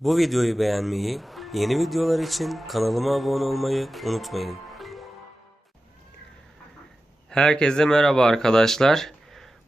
Bu videoyu beğenmeyi, yeni videolar için kanalıma abone olmayı unutmayın. Herkese merhaba arkadaşlar.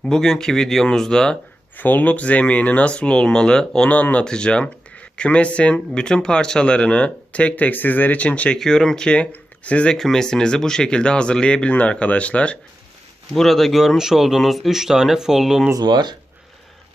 Bugünkü videomuzda folluk zemini nasıl olmalı onu anlatacağım. Kümesin bütün parçalarını tek tek sizler için çekiyorum ki siz de kümesinizi bu şekilde hazırlayabilin arkadaşlar. Burada görmüş olduğunuz 3 tane folluğumuz var.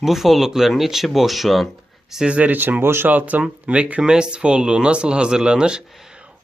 Bu follukların içi boş şu an. Sizler için boşalttım ve kümes folluğu nasıl hazırlanır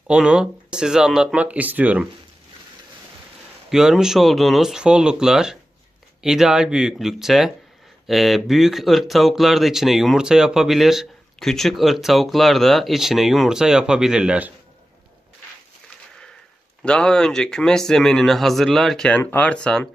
onu size anlatmak istiyorum. Görmüş olduğunuz folluklar ideal büyüklükte. Ee, büyük ırk tavuklar da içine yumurta yapabilir. Küçük ırk tavuklar da içine yumurta yapabilirler. Daha önce kümes zeminini hazırlarken artan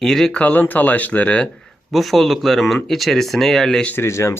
iri kalın talaşları bu folluklarımın içerisine yerleştireceğim.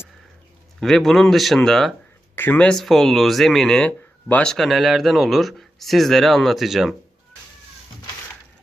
Ve bunun dışında kümes folluğu zemini başka nelerden olur sizlere anlatacağım.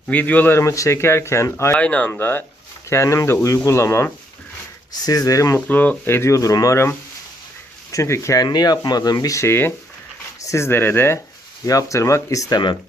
Videolarımı çekerken aynı anda kendim de uygulamam sizleri mutlu ediyordur umarım. Çünkü kendi yapmadığım bir şeyi sizlere de yaptırmak istemem.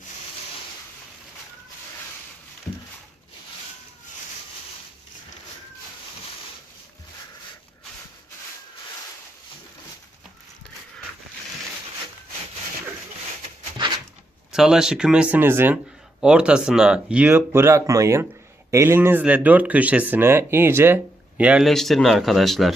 Talaşı kümesinizin ortasına yığıp bırakmayın. Elinizle dört köşesine iyice yerleştirin arkadaşlar.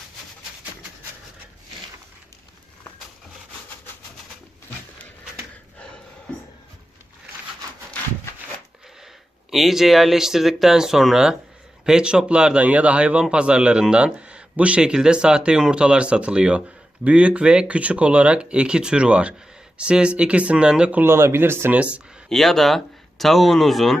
İyice yerleştirdikten sonra pet shoplardan ya da hayvan pazarlarından bu şekilde sahte yumurtalar satılıyor. Büyük ve küçük olarak iki tür var. Siz ikisinden de kullanabilirsiniz. Ya da tavuğunuzun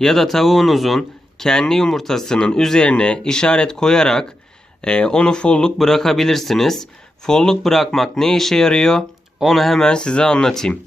ya da tavuğunuzun kendi yumurtasının üzerine işaret koyarak e, onu folluk bırakabilirsiniz. Folluk bırakmak ne işe yarıyor? Onu hemen size anlatayım.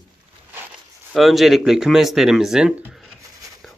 Öncelikle kümeslerimizin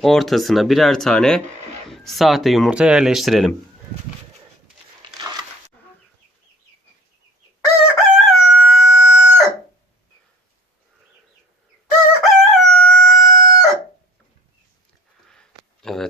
ortasına birer tane sahte yumurta yerleştirelim.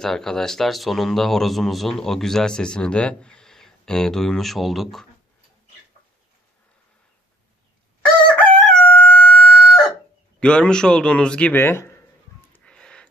Arkadaşlar sonunda horozumuzun o güzel sesini de e, duymuş olduk. Görmüş olduğunuz gibi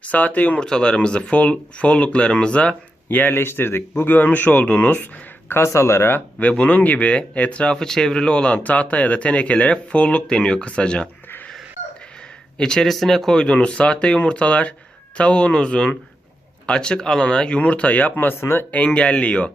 sahte yumurtalarımızı fol, folluklarımıza yerleştirdik. Bu görmüş olduğunuz kasalara ve bunun gibi etrafı çevrili olan tahta ya da tenekelere folluk deniyor kısaca. İçerisine koyduğunuz sahte yumurtalar tavuğunuzun açık alana yumurta yapmasını engelliyor.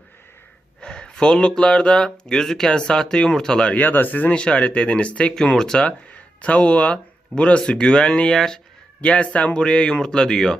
Folluklarda gözüken sahte yumurtalar ya da sizin işaretlediğiniz tek yumurta tavuğa burası güvenli yer gel sen buraya yumurtla diyor.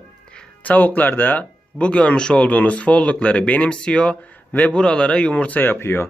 Tavuklar da bu görmüş olduğunuz follukları benimsiyor ve buralara yumurta yapıyor.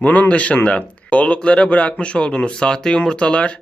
Bunun dışında folluklara bırakmış olduğunuz sahte yumurtalar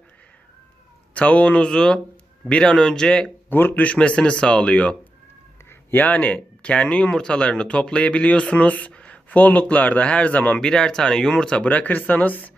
tavuğunuzu bir an önce gurk düşmesini sağlıyor. Yani kendi yumurtalarını toplayabiliyorsunuz. Folluklarda her zaman birer tane yumurta bırakırsanız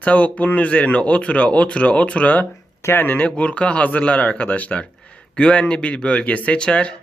tavuk bunun üzerine otura otura otura kendini gurka hazırlar arkadaşlar. Güvenli bir bölge seçer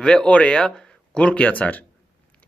ve oraya gurk yatar.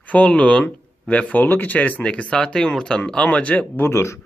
Folluğun ve folluk içerisindeki sahte yumurtanın amacı budur.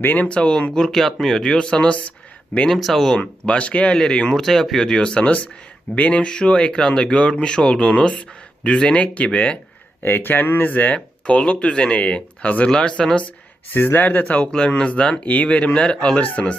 Benim tavuğum gurk yatmıyor diyorsanız, benim tavuğum başka yerlere yumurta yapıyor diyorsanız, benim şu ekranda görmüş olduğunuz düzenek gibi e, kendinize folluk düzeneği hazırlarsanız sizler de tavuklarınızdan iyi verimler alırsınız.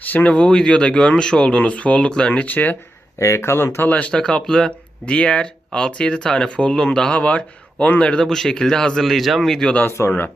Şimdi bu videoda görmüş olduğunuz follukların içi e, kalın talaşla kaplı. Diğer 6-7 tane folluğum daha var. Onları da bu şekilde hazırlayacağım videodan sonra.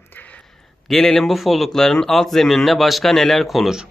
Gelelim bu follukların alt zeminine başka neler konur.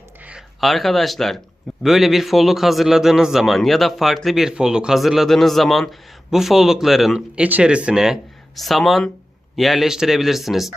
Arkadaşlar böyle bir folluk hazırladığınız zaman ya da farklı bir folluk hazırladığınız zaman bu follukların içerisine saman yerleştirebilirsiniz.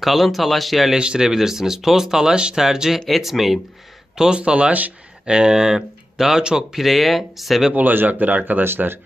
kalın talaş yerleştirebilirsiniz. Toz talaş tercih etmeyin. Toz talaş eee, daha çok pireye sebep olacaktır arkadaşlar.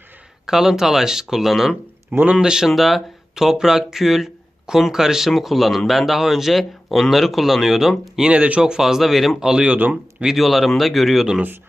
Kalın talaş kullanın. Bunun dışında toprak, kül, kum karışımı kullanın. Ben daha önce onları kullanıyordum. Yine de çok fazla verim alıyordum. Videolarımda görüyordunuz.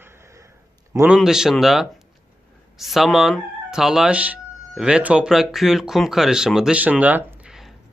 Bunun dışında saman, talaş ve toprak, kül, kum karışımı dışında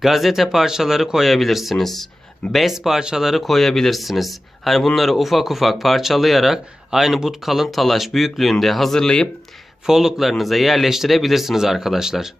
gazete parçaları koyabilirsiniz. Bez parçaları koyabilirsiniz. Hani bunları ufak ufak parçalayarak aynı bu kalın talaş büyüklüğünde hazırlayıp folluklarınıza yerleştirebilirsiniz arkadaşlar.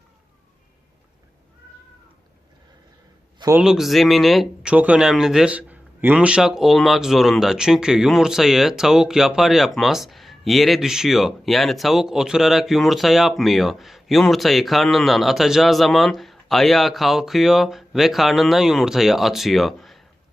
Folluk zemini çok önemlidir. Yumuşak olmak zorunda. Çünkü yumurtayı tavuk yapar yapmaz yere düşüyor. Yani tavuk oturarak yumurta yapmıyor. Yumurtayı karnından atacağı zaman ayağa kalkıyor ve karnından yumurtayı atıyor.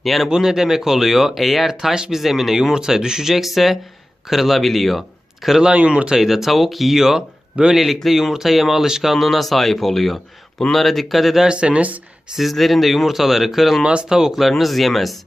Yani bu ne demek oluyor? Eğer taş bir zemine yumurta düşecekse kırılabiliyor. Kırılan yumurtayı da tavuk yiyor. Böylelikle yumurta yeme alışkanlığına sahip oluyor. Bunlara dikkat ederseniz sizlerin de yumurtaları kırılmaz, tavuklarınız yemez.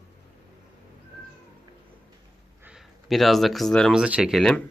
Biraz da kızlarımızı çekelim.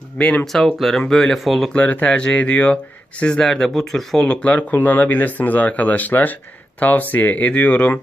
Benim tavuklarım böyle follukları tercih ediyor. Sizler de bu tür folluklar kullanabilirsiniz arkadaşlar. Tavsiye ediyorum.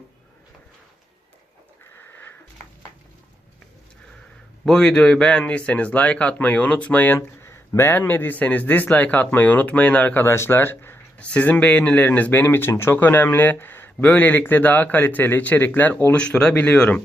Bu videoyu beğendiyseniz like atmayı unutmayın. Beğenmediyseniz dislike atmayı unutmayın arkadaşlar. Sizin beğenileriniz benim için çok önemli. Böylelikle daha kaliteli içerikler oluşturabiliyorum.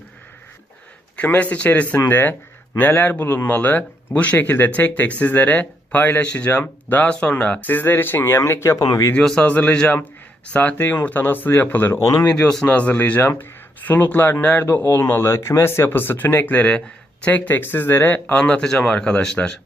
Kümes içerisinde neler bulunmalı bu şekilde tek tek sizlere paylaşacağım. Daha sonra sizler için yemlik yapımı videosu hazırlayacağım. Sahte yumurta nasıl yapılır onun videosunu hazırlayacağım. Suluklar nerede olmalı, kümes yapısı, tünekleri tek tek sizlere anlatacağım arkadaşlar.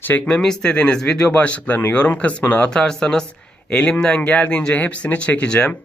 Çekmemi istediğiniz video başlıklarını yorum kısmına atarsanız elimden geldiğince hepsini çekeceğim.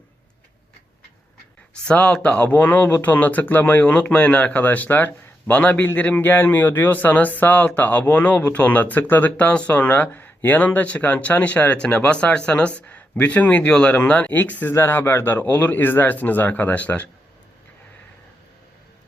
Sağ altta abone ol butonuna tıklamayı unutmayın arkadaşlar. Bana bildirim gelmiyor diyorsanız sağ altta abone ol butonuna tıkladıktan sonra yanında çıkan çan işaretine basarsanız bütün videolarımdan ilk sizler haberdar olur izlersiniz arkadaşlar.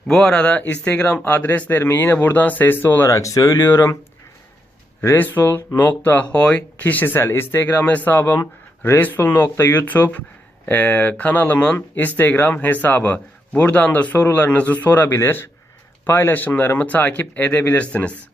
Bu arada Instagram adreslerimi yine buradan sesli olarak söylüyorum. Resul.hoy kişisel Instagram hesabım. Resul.youtube e, kanalımın Instagram hesabı. Buradan da sorularınızı sorabilir. Paylaşımlarımı takip edebilirsiniz.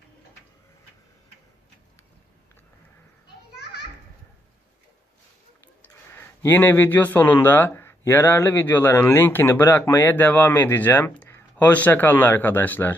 Yine video sonunda yararlı videoların linkini bırakmaya devam edeceğim. Hoşçakalın arkadaşlar.